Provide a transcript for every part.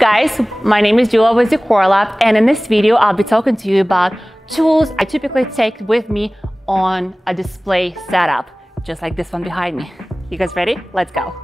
guys, my name is Julia with Decor Lab and in this video I'll be talking to you about tools I typically take with me on a display setup, just like this one behind me. You guys ready? Let's go.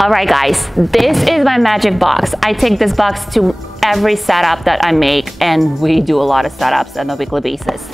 All right guys, this is my magic box. I take this box to every setup that I make and we do a lot of setups on a weekly basis.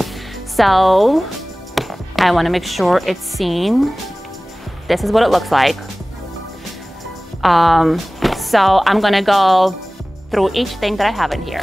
So I wanna make sure it's seen this is what it looks like. Um, so I'm gonna go through each thing that I have in here.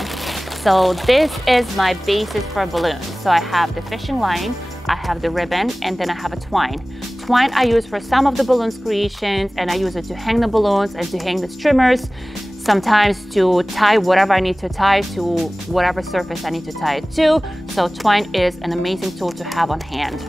So this is my basis for balloons. So I have the fishing line, I have the ribbon, and then I have a twine. Twine I use for some of the balloons creations, and I use it to hang the balloons and to hang the streamers, sometimes to tie whatever I need to tie to whatever surface I need to tie it to. So twine is an amazing tool to have on hand.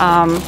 Um,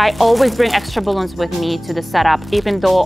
I always bring extra balloons with me to the setup, even though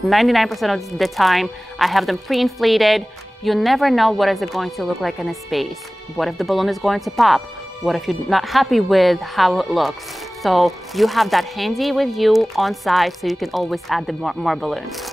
99% of the time I have them pre-inflated. You never know what is it going to look like in a space. What if the balloon is going to pop? What if you're not happy with how it looks? So you have that handy with you on site so you can always add the more, more balloons.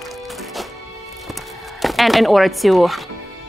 And in order to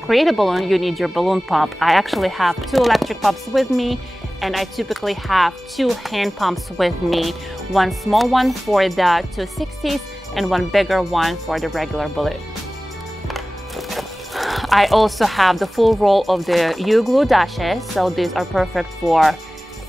create a balloon, you need your balloon pump. I actually have two electric pumps with me and I typically have two hand pumps with me, one small one for the 260s and one bigger one for the regular balloon. I also have the full roll of the U-Glu dashes, so these are perfect for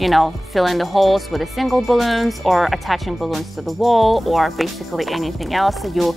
you know, filling the holes with the single balloons or attaching balloons to the wall or basically anything else. So you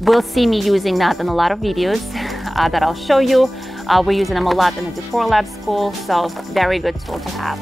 will see me using that in a lot of videos uh, that I'll show you. Uh, we're using them a lot in the Decor Lab school, so very good tool to have.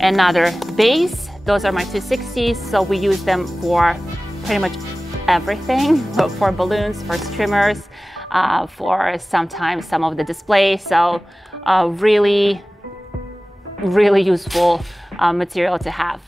Another base, those are my 260s, so we use them for pretty much everything, for balloons, for streamers, uh, for sometimes some of the displays. So uh, really, really useful uh, material to have.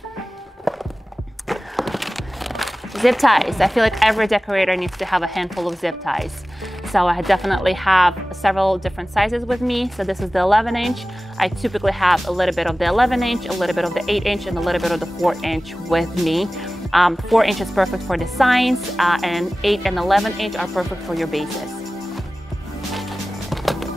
Zip ties. I feel like every decorator needs to have a handful of zip ties. So I definitely have several different sizes with me. So this is the 11 inch. I typically have a little bit of the 11 inch, a little bit of the 8 inch, and a little bit of the 4 inch with me. Um, 4 inch is perfect for the signs, uh, and 8 and 11 inch are perfect for your bases.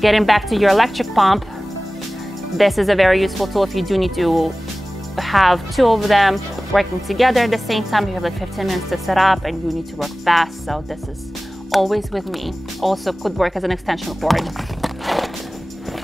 Getting back to your electric pump, this is a very useful tool if you do need to have two of them working together at the same time. You have like 15 minutes to set up and you need to work fast. So this is always with me. Also could work as an extension cord.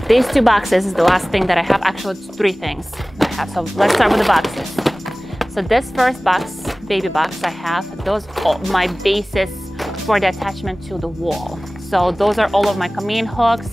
These two boxes is the last thing that I have. Actually, it's three things I have. So let's start with the boxes. So this first box, baby box I have, those are my bases for the attachment to the wall. So those are all of my command hooks,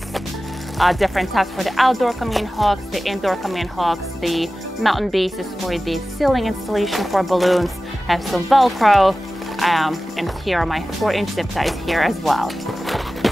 uh, different types for the outdoor command hooks, the indoor command hooks, the mounting bases for the ceiling installation for balloons. I have some Velcro, um, and here are my four inch zip ties here as well.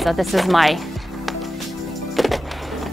So this is my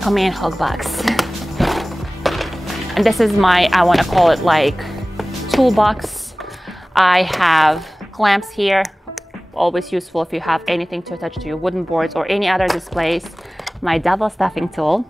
command hook box. And this is my, I wanna call it like toolbox. I have clamps here, always useful if you have anything to attach to your wooden boards or any other displays my double stuffing tool.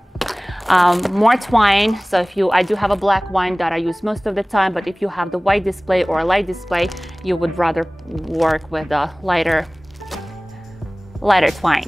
Um, more twine, so if you, I do have a black twine that I use most of the time, but if you have the white display or a light display, you would rather work with a lighter, lighter twine.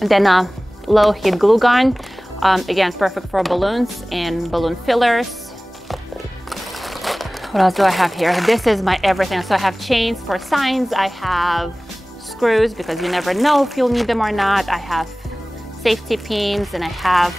And then a low heat glue gun, um, again, perfect for balloons and balloon fillers. What else do I have here? This is my everything. So I have chains for signs. I have screws because you never know if you'll need them or not. I have safety pins and I have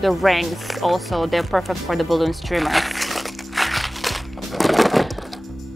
the rings also. They're perfect for the balloon streamers.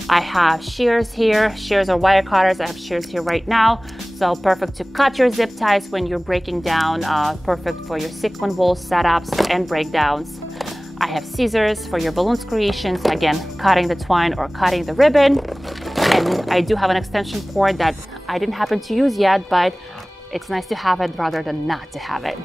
I have shears here. Shears or wire cutters. I have shears here right now. So perfect to cut your zip ties when you're breaking down. Uh, perfect for your sequin wall setups and breakdowns. I have scissors for your balloons creations. Again, cutting the twine or cutting the ribbon. And I do have an extension cord that I didn't happen to use yet, but it's nice to have it rather than not to have it.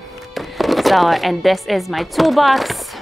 So, and this is my toolbox.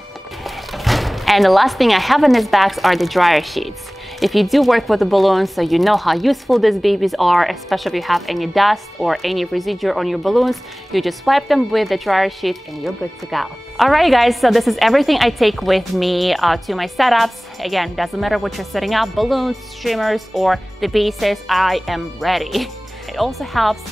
And the last thing I have in this box are the dryer sheets. If you do work with the balloons, so you know how useful these babies are, especially if you have any dust or any residue on your balloons, you just wipe them with the dryer sheet and you're good to go. All right, guys, so this is everything I take with me uh, to my setups. Again, doesn't matter what you're setting up, balloons, streamers, or the bases, I am ready. It also helps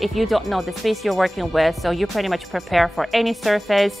if you don't know the space you're working with, so you pretty much prepare for any surface,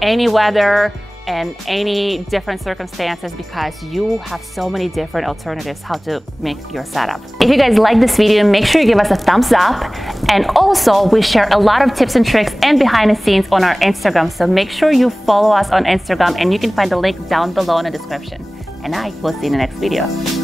any weather, and any different circumstances because you have so many different alternatives how to make your setup. If you guys like this video, make sure you give us a thumbs up. And also we share a lot of tips and tricks and behind the scenes on our Instagram. So make sure you follow us on Instagram and you can find the link down below in the description. And I will see you in the next video.